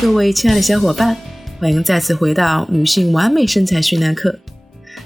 各位亲爱的小伙伴，欢迎再次回到女性完美身材训练课。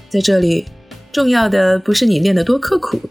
在这里，重要的不是你练得多刻苦，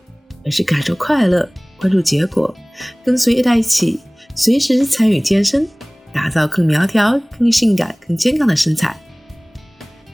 而是感受快乐，关注结果，跟随 Ada 一起，随时参与健身，打造更苗条、更性感、更健康的身材。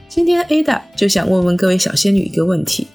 今天 Ada 就想问问各位小仙女一个问题：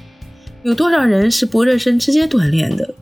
有多少人是不热身直接锻炼的？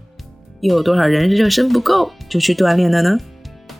又有多少人热身不够就去锻炼的呢？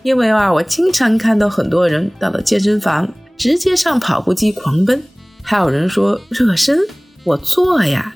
因为啊，我经常看到很多人到了健身房直接上跑步机狂奔，还有人说热身，我做呀，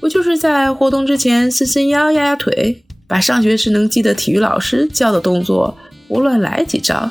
不就是在活动之前伸伸腰、压压腿，把上学时能记得体育老师教的动作胡乱来几招。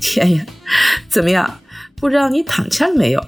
天呀，怎么样？不知道你躺枪没有？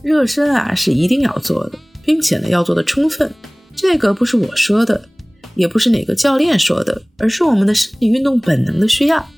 热身啊是一定要做的，并且呢要做的充分。这个不是我说的，也不是哪个教练说的，而是我们的身体运动本能的需要。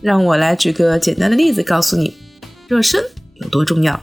让我来举个简单的例子，告诉你热身有多重要。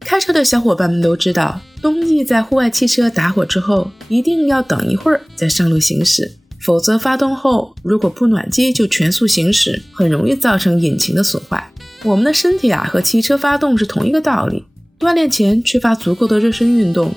开车的小伙伴们都知道，冬季在户外汽车打火之后，一定要等一会儿再上路行驶，否则发动后如果不暖机就全速行驶，很容易造成引擎的损坏。我们的身体啊和汽车发动是同一个道理，锻炼前缺乏足够的热身运动，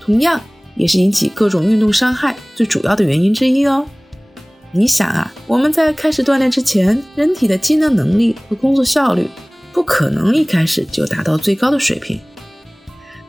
同样也是引起各种运动伤害最主要的原因之一哦。你想啊，我们在开始锻炼之前，人体的机能能力和工作效率不可能一开始就达到最高的水平，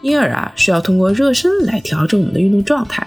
因而啊，需要通过热身来调整我们的运动状态。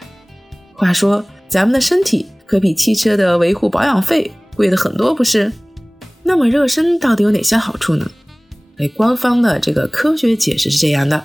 话说，咱们的身体可比汽车的维护保养费贵的很多，不是？那么热身到底有哪些好处呢？哎，官方的这个科学解释是这样的：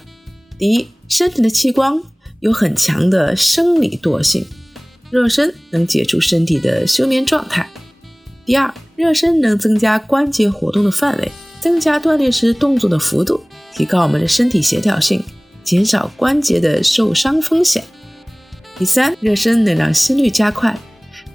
第一，身体的器官有很强的生理惰性。热身能解除身体的休眠状态。第二，热身能增加关节活动的范围，增加锻炼时动作的幅度，提高我们的身体协调性，减少关节的受伤风险。第三，热身能让心率加快，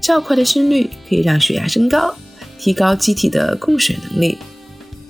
较快的心率可以让血压升高，提高机体的供血能力。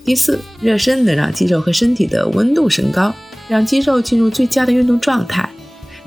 第四，热身能让肌肉和身体的温度升高，让肌肉进入最佳的运动状态。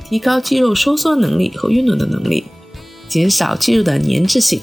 提高肌肉收缩能力和运动的能力，减少肌肉的粘滞性，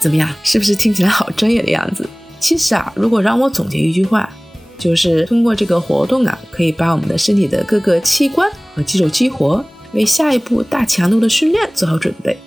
怎么样？是不是听起来好专业的样子？其实啊，如果让我总结一句话，就是通过这个活动啊，可以把我们的身体的各个器官和肌肉激活，为下一步大强度的训练做好准备。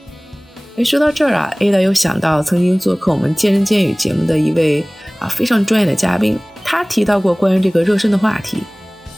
哎，说到这儿啊，Ada 又想到曾经做客我们健身健语节目的一位啊非常专业的嘉宾，他提到过关于这个热身的话题。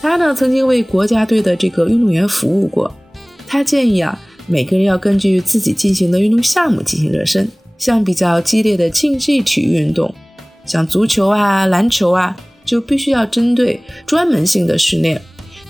他呢曾经为国家队的这个运动员服务过。他建议啊，每个人要根据自己进行的运动项目进行热身。像比较激烈的竞技体育运动，像足球啊、篮球啊，就必须要针对专门性的训练，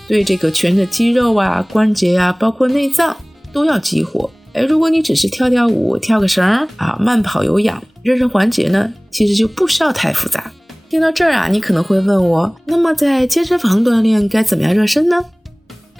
对这个全身的肌肉啊、关节呀，包括内脏都要激活。哎，如果你只是跳跳舞、跳个绳啊、慢跑有氧，热身环节呢，其实就不需要太复杂。听到这儿啊，你可能会问我，那么在健身房锻炼该怎么样热身呢？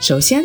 首先，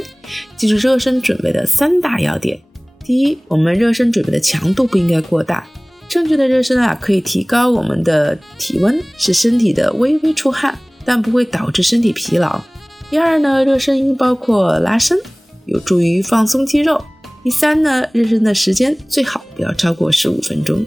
记住热身准备的三大要点。第一，我们热身准备的强度不应该过大。正确的热身啊，可以提高我们的体温，使身体的微微出汗，但不会导致身体疲劳。第二呢，热身应包括拉伸，有助于放松肌肉。第三呢，热身的时间最好不要超过十五分钟。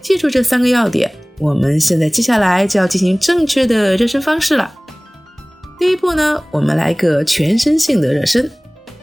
记住这三个要点，我们现在接下来就要进行正确的热身方式了。第一步呢，我们来个全身性的热身。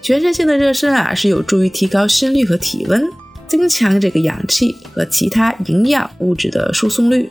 全身性的热身啊，是有助于提高心率和体温，增强这个氧气和其他营养物质的输送率。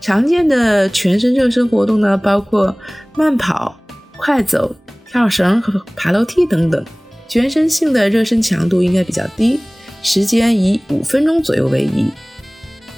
常见的全身热身活动呢，包括慢跑、快走、跳绳和爬楼梯等等。全身性的热身强度应该比较低，时间以五分钟左右为宜。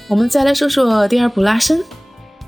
我们再来说说第二步拉伸。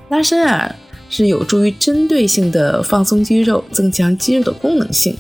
拉伸啊。是有助于针对性的放松肌肉，增强肌肉的功能性，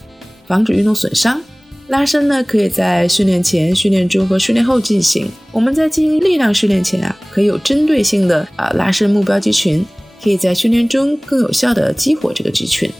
防止运动损伤。拉伸呢，可以在训练前、训练中和训练后进行。我们在进行力量训练前啊，可以有针对性的啊拉伸目标肌群，可以在训练中更有效的激活这个肌群。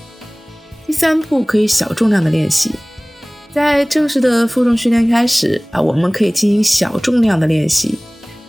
第三步，可以小重量的练习。在正式的负重训练开始啊，我们可以进行小重量的练习。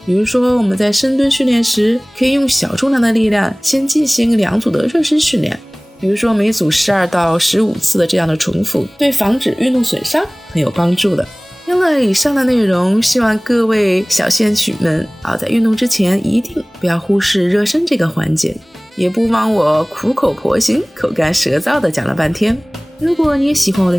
比如说，我们在深蹲训练时，可以用小重量的力量先进行两组的热身训练，比如说每组十二到十五次的这样的重复，对防止运动损伤很有帮助的。听了以上的内容，希望各位小仙女们啊，在运动之前一定不要忽视热身这个环节，也不枉我苦口婆心、口干舌燥的讲了半天。如果你也喜欢我的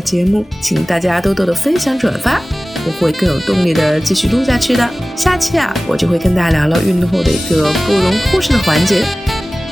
节目，请大家多多的分享转发，我会更有动力的继续录下去的。下期啊，我就会跟大家聊聊运动后的一个不容忽视的环节。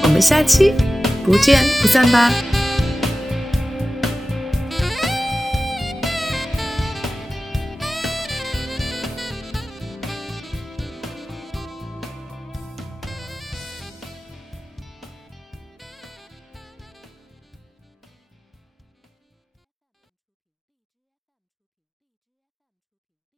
我们下期不见不散吧。